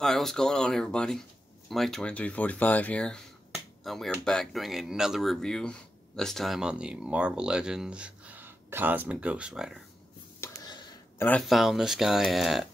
Alright, what's going on everybody? Mike2345 here. And we are back doing another review. This time on the Marvel Legends Cosmic Ghost Rider. And I found this guy at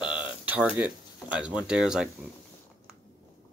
uh, Target. I just went there, I was like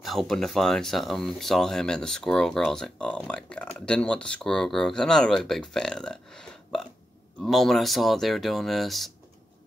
hoping to find something. Saw him and the Squirrel Girl. I was like, oh my god. Didn't want the Squirrel Girl because I'm not a really big fan of that. But the moment I saw they were doing this,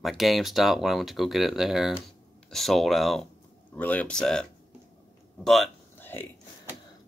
my GameStop when I went to go get it there sold out really upset. But, hey,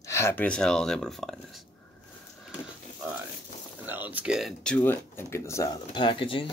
happy as hell I was able to find this. Alright, now let's get into it and get this out of the packaging.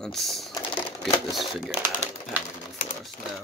Let's get this figure out of the packaging for us now.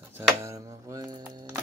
Put that out of my way.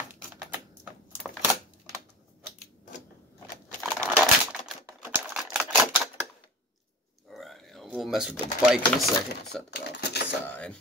Mess with the bike in a second. Set that off to the side.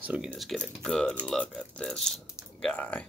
So we can just get a good look at this guy.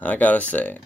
I gotta say,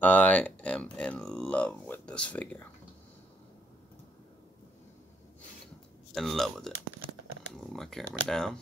I am in love with this figure. In love with it. Move my camera down.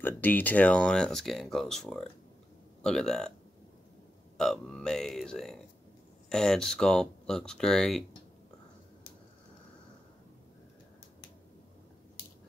The detail on it, let's get in close for it. Look at that. Amazing. Head sculpt looks great.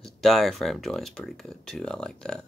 His diaphragm joint is pretty good too. I like that.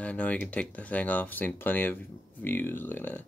I know you can take the thing off. Seen plenty of views looking at it.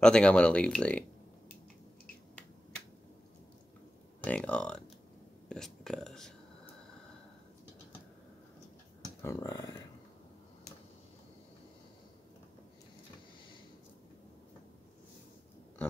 But I think I'm going to leave the thing on. Just because. Alright.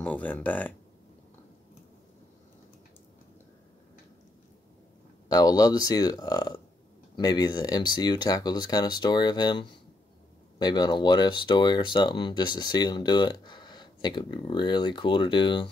I'll move him back. I would love to see uh, maybe the MCU tackle this kind of story of him. Maybe on a what if story or something, just to see them do it. I think it would be really cool to do.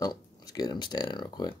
Oh, let's get him standing real quick.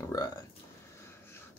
Alright.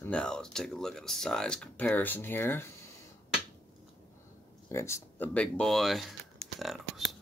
Now let's take a look at a size comparison here against the big boy, Thanos.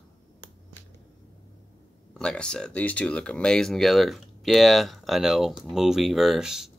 Like I said, these two look amazing together. Yeah, I know, movie verse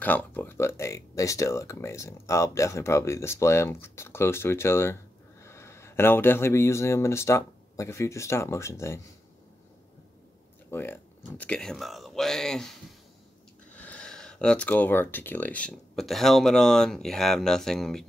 comic books, but hey, they still look amazing. I'll definitely probably display them close to each other. And I will definitely be using them in a stop, like a future stop motion thing. Oh yeah, let's get him out of the way. Let's go over articulation. With the helmet on, you have nothing.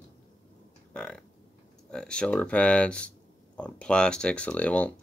Alright. Uh, shoulder pads on plastic so they won't.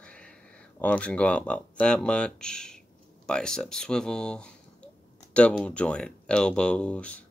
Arms can go out about that much. Bicep swivel. Double jointed elbows.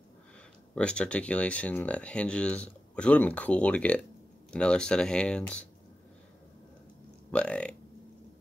Wrist articulation that hinges. Which would have been cool to get another set of hands. But hey,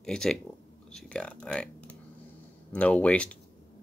you take what you got. Alright. No waist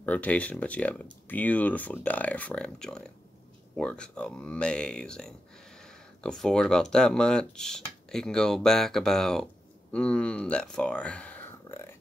rotation, but you have a beautiful diaphragm joint. Works amazing go forward about that much. It can go back about mm, that far. Right.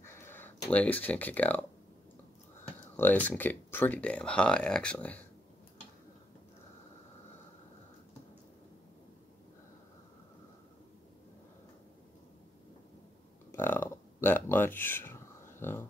Legs can kick out. Legs can kick pretty damn high, actually. About that much. So.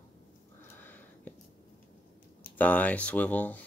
Thigh swivel.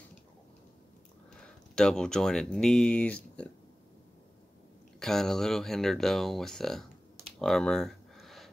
Double jointed knees kind of a little hindered though with the armor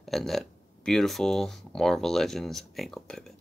and that beautiful Marvel Legends ankle pivot.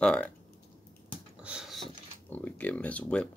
Alright. So we give him his whip.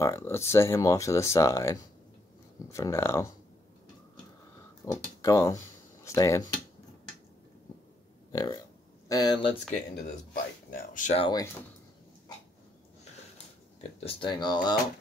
Alright, let's set him off to the side for now. Oh, come on. Stand. There we go. And let's get into this bike now, shall we? Get this thing all out.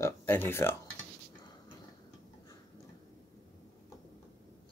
Oh, and he fell.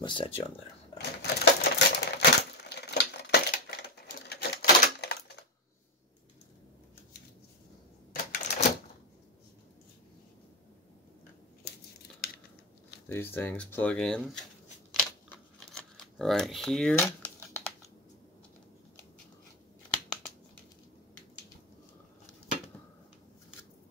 Must set you on there. These things plug in right here.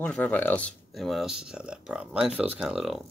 I wonder if everybody else, anyone else has had that problem. Mine feels kind of little,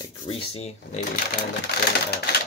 like greasy, maybe kind of thing.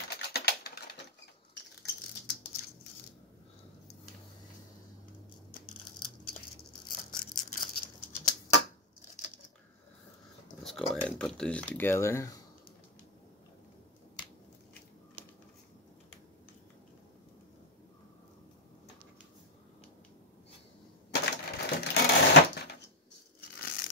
Let's go ahead and put these together.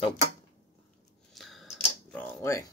Oh. Wrong way.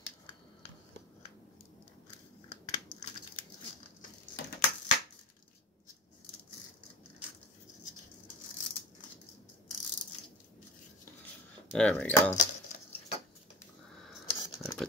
There we go.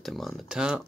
Them on the top.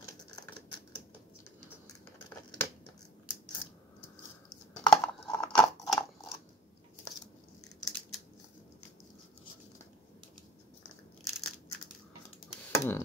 Hmm.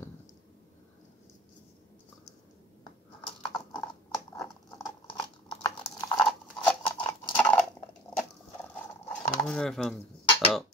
I wonder if I'm. Oh.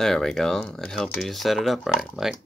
There we go. It helped you set it up right, Mike.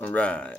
Alright.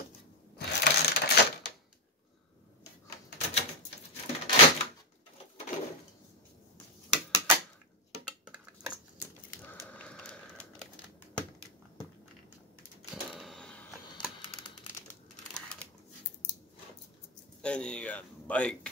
And you got the bike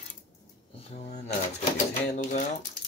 going. Now let's get these handles out.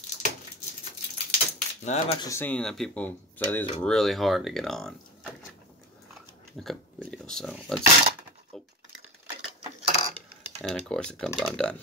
Now I've actually seen that people say these are really hard to get on. A couple videos, so let's. Oh. And of course, it comes undone.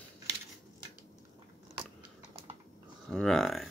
All right.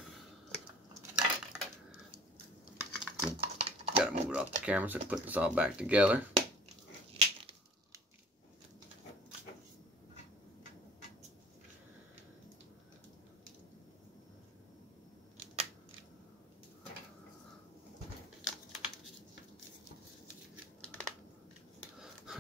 Gotta move it off the camera so I can put this all back together.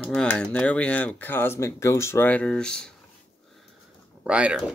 Alright, and there we have Cosmic Ghost Riders Rider.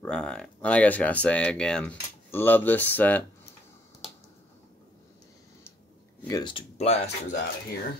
Right. I guess gotta say again, love this set. Get his two blasters out of here.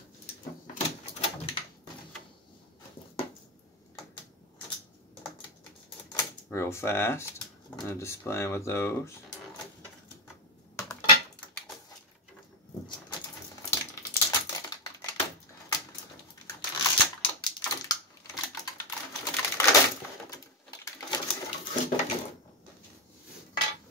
Real fast. I'm gonna display them with those.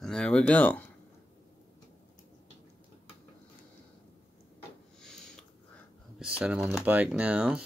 And there we go. Set him on the bike now.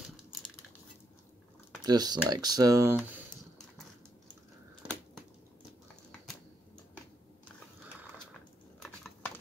Just like so.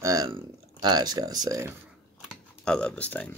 And I just gotta say, I love this thing.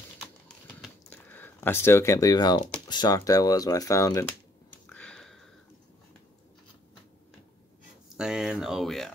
I still can't believe how shocked I was when I found it. And, oh yeah.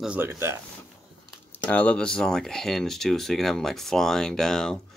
Let's look at that. I love this is on like a hinge too, so you can have them like flying down.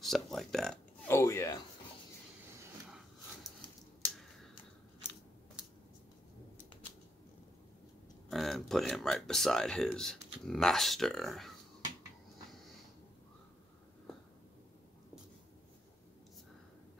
Stuff like that. Oh yeah. and put him right beside his master.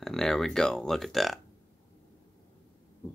And there we go. Look at that.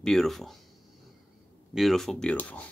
Beautiful. Beautiful, beautiful.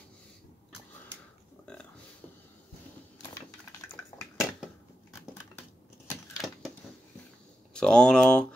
So all in all,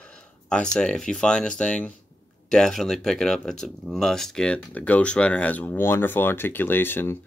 I say if you find this thing, definitely pick it up. It's a must get. The Ghost Rider has wonderful articulation,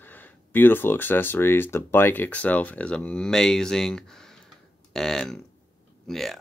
beautiful accessories. The bike itself is amazing. And yeah,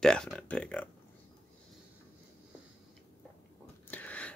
definite pickup.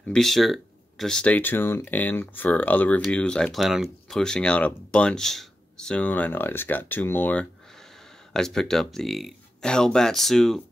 And be sure to stay tuned in for other reviews. I plan on pushing out a bunch soon. I know I just got two more. I just picked up the Hellbat suit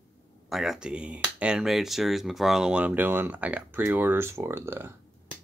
I got the animated series McFarlane one I'm doing. I got pre-orders for the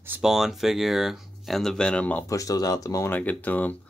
Spawn figure and the Venom. I'll push those out the moment I get to them.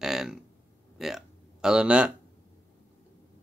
And yeah, other than that,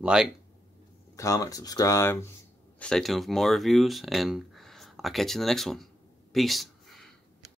like, comment, subscribe. Stay tuned for more reviews, and I'll catch you in the next one. Peace.